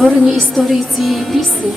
створенні історії цієї пісні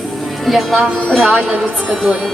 лягла реальна людська доля.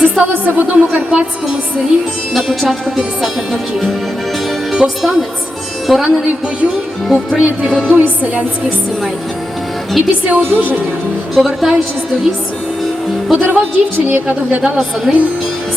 Це сталося в одному карпатському селі на початку 50-х років. Повстанець, поранений в бою, був прийнятий в одну із селянських сімей. І після одужання, повертаючись до лісу, подарував дівчині, яка доглядала за ним,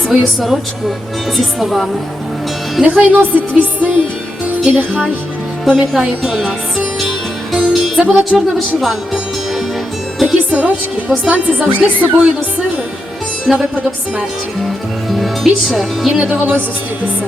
свою сорочку зі словами: Нехай носить твій син і нехай пам'ятає про нас. Це була чорна вишиванка. Такі сорочки повстанці завжди з собою носили на випадок смерті. Більше їм не довелось зустрітися,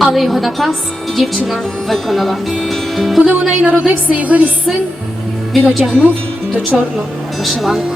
але його наказ дівчина виконала. Коли у неї народився і виріс син, він одягнув ту чорну вишиванку.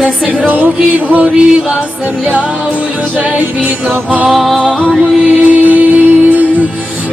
Десять років горіла земля у людей під ногами.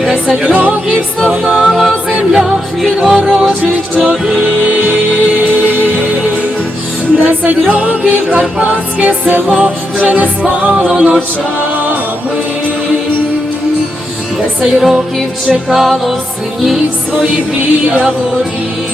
Десять років стогнала земля від ворожих чобіт. Десять років карпатське село вже не спало ночами. Десять років чекало синів своїх біля воріт.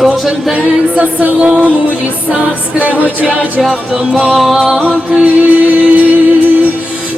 Кожен день за селом у лісах скреготять автомати.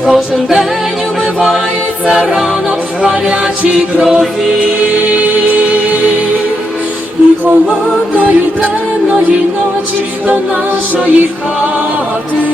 Кожен день умивається ранок в гарячій крові. І холодної темної ночі до нашої хати.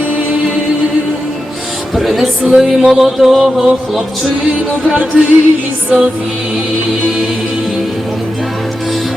Принесли молодого хлопчину брати лісові.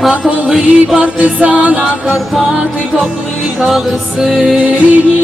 А коли партизана Карпати покликали сині,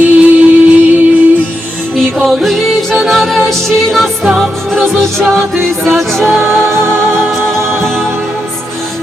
і коли нарешті настав розлучатися час,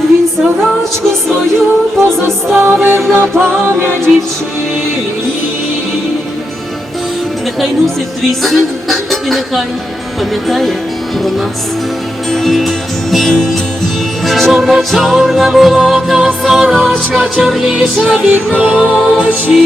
він сорочку свою позоставив на пам'ять дівчині. Нехай носить твій син і нехай пам'ятає про нас. Чорна, чорна була та сорочка, чорніша від ночі.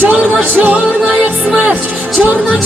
Чорна, чорна, як смерть,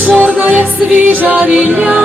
чорна, як свіжа війня,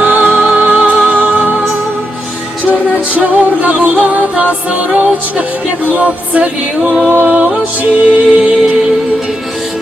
Чорна, чорна була та сорочка, як хлопцеві очі.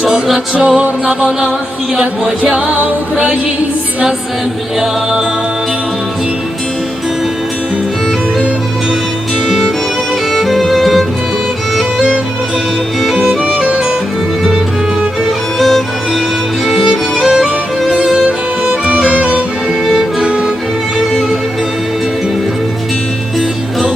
Чорна, чорна вона, як моя українська земля.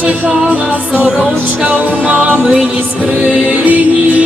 Чекала сорочка у мамині скрині.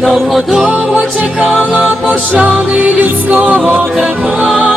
Довго-довго чекала пошани людського тепла.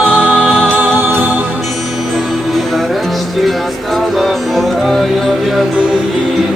І нарешті настала пора, я в'яну її.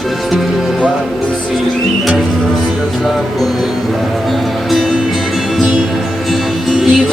Щось цілував усі, не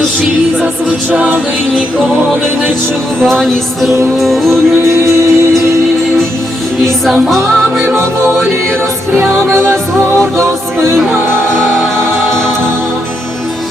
душі зазвучали ніколи не чувані струни. І сама мимоволі розпрямилась гордо спина.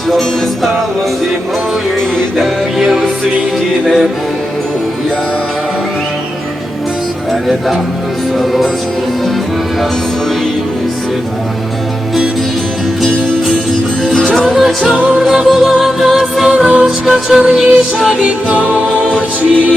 Що не стало зі мною і де я у світі не був я. Передам ту сорочку нам своїми синами. Чорна, чорна була чорніша від ночі.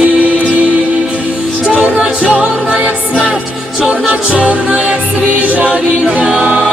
Чорна, чорна, як смерть, чорна, чорна, як свіжа війна.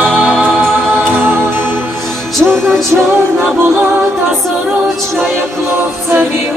Чорна, чорна була та сорочка, як хлопцеві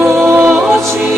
очі.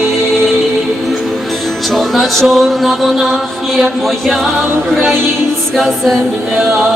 Чорна, чорна вона, як моя українська земля.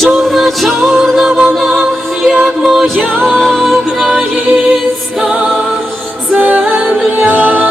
Чорна, чорна вона, як моя українська земля.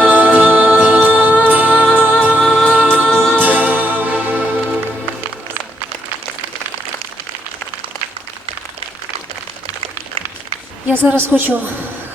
Я зараз хочу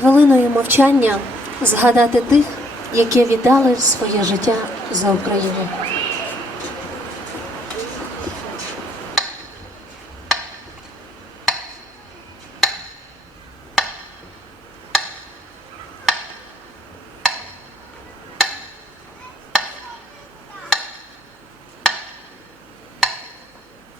хвилиною мовчання згадати тих, які віддали своє життя за Україну.